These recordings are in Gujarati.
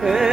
હે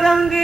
Barangay.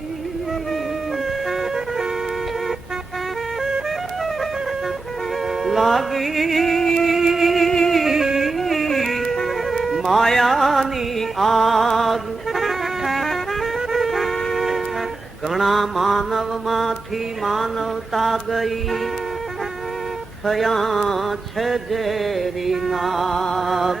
થયા છે જેરી નાગ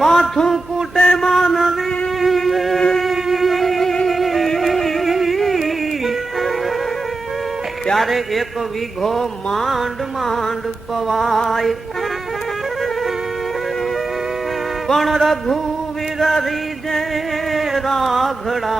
માથું કૂટે માનવી. ત્યારે એક વીઘો માંડ માંડ પવાય. પણ રઘુવીર રીજે રાઘડા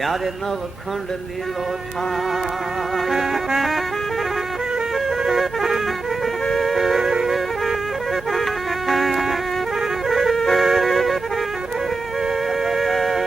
ત્યારે નવખંડ લીલો થાય.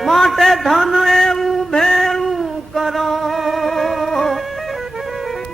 માટે ધન એવું ભેળું કરો.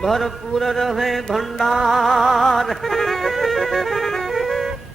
ભરપૂર રહે ભંડાર.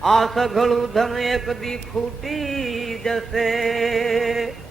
આ સઘળું ધન એક દી ખૂટી જશે.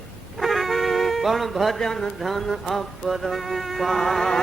પણ ભજન ધન અપરંપાર.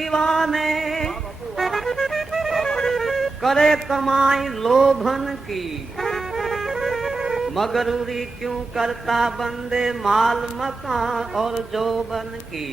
दीवाने। करे कमाई लोभन की। मगरूरी क्यों करता बंदे माल, मकान और जोबन की?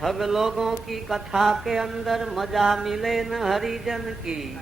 ठग लोगों की कथा के अंदर मज़ा मिले न हरिजन की।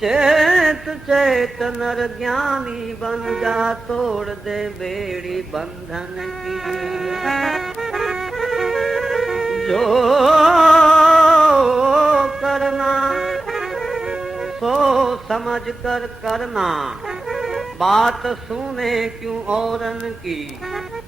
चेत चेत नर ज्ञानी बन जा, तोड़ दे बेड़ी बंधन की। जो करना, सो समझ कर करना। बात सुने क्यों औरन की?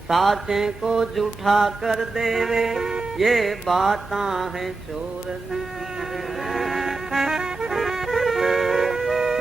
साचे को जूठा कर देवे, ये बाता है चोरन की।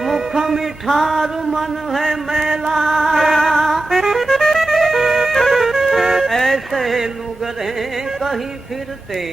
मुख मिठारू मन है मेला, ऐसे कहीं फिरते।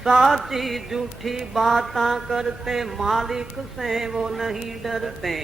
साची झूठी बाता करते, मालिक से वो नहीं डरते।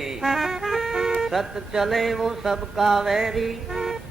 सत चले वो सबका वैरी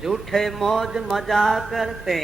झूठे मौज मज़ा करते।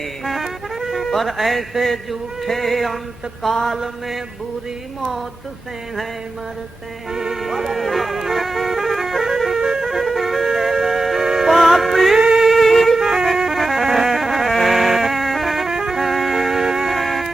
पर ऐसे झूठे अंत काल में बुरी मौत से है मरते।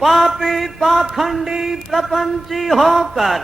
पापी पाखंडी प्रपंची होकर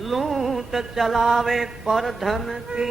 लूट चलावे पर धन की।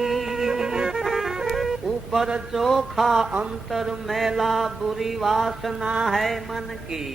ऊपर चोखा अंतर मेला बुरी वासना है मन की।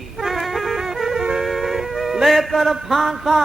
लेकर फांसा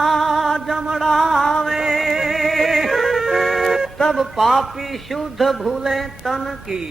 जमड़ावे, तब पापी शुद्ध भूले तन की।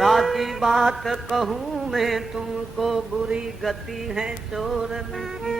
ताजी बात कहूँ मैं तुमको, बुरी गति है चोरन की।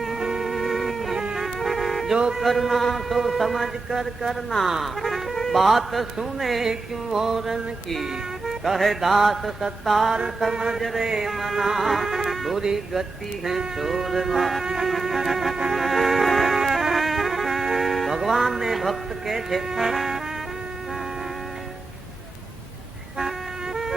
जो करना तो समझ कर करना, बात सुने क्यों औरन की? कहे दास सतार समझ रे मना, बुरी गति है चोरना भगवान ने भक्त के थे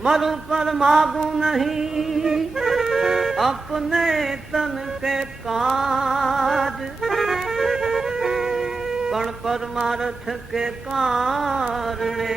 મરુ પર માગુ નહીં अपने तन के काज પણ પરમાર્થ કે કારણે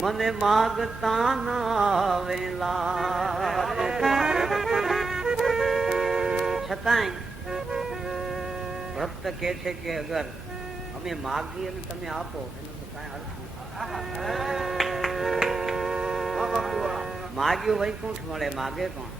મને માગતા ન આવેલા છતાંય ભક્ત કે છે કે અગર અમે માગીએ અને તમે આપો એનો તો કાંઈ અર્થ નથી માગ્યું વૈકુંઠ મળે, માગે કોણ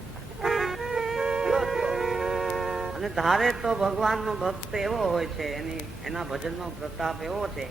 અને ધારે તો ભગવાનનો ભક્ત એવો હોય છે, એની, એના ભજનનો પ્રતાપ એવો છે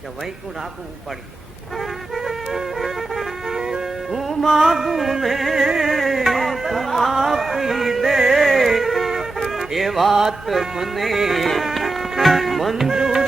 કે વૈકુંઠ આખું ઉપાડી. હું માગું ને તું આપી દે, એ વાત મને મંજૂર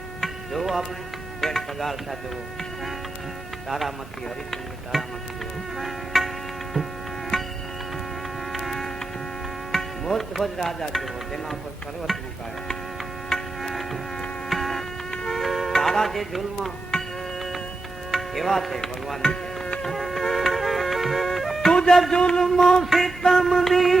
मोखे तमने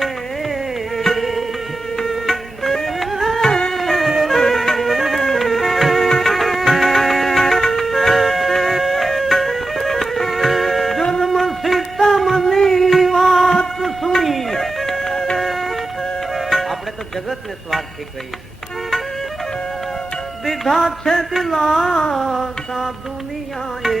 દીધા છે દિલાસા દુનિયાએ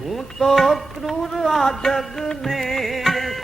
હું તો ક્રૂર આ જગ ને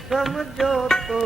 સમજો તો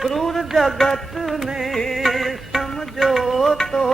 ક્રૂર જગત ને સમજો તો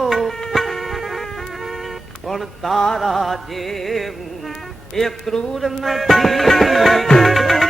પણ તારા જેવું એ ક્રૂર નથી.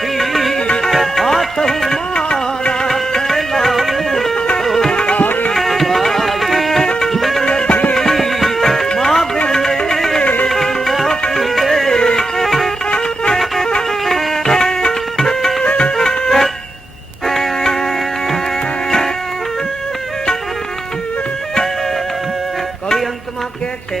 કે છે?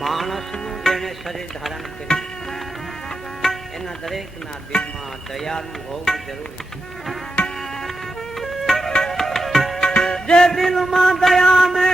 માણસનું જેને શરીર ધારણ કર્યું, એના દરેકના દિલમાં દયાનું હોવું જરૂરી છે. જે દિલમાં દયાને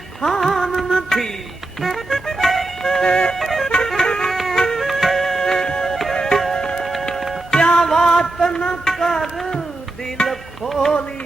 સ્થાન નથી, ત્યાં વાત ન કર, દિલ ખોલીને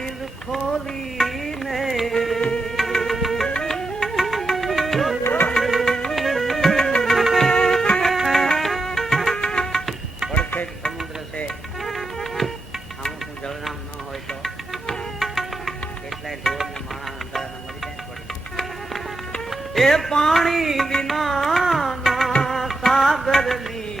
સાગરની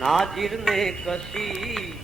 નાજીર ને કશી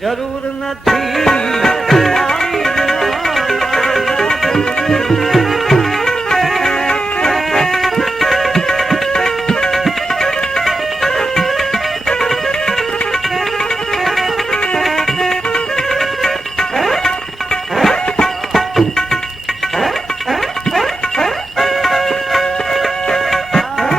જરૂર નથી. પાણી વિના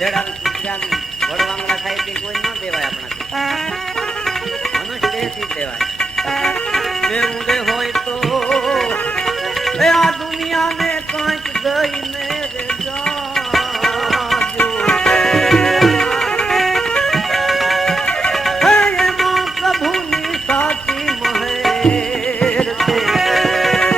ગધેડાનું કુખ્યાનું વડવાંગડા થાય તે કોઈ ન દેવાય આપણાથી. મનુષ્ય દેહથી દેવાય બે ઊંડે હોય તો આ દુનિયા ને કાંચ ગઈ મેં